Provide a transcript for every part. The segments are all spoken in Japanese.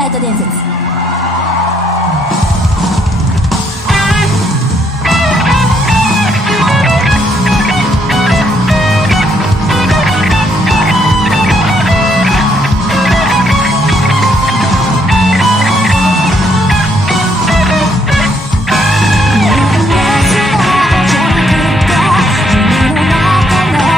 ライト伝説。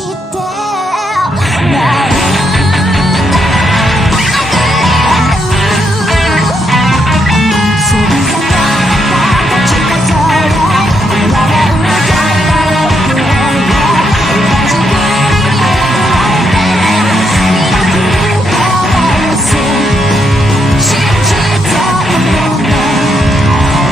そっ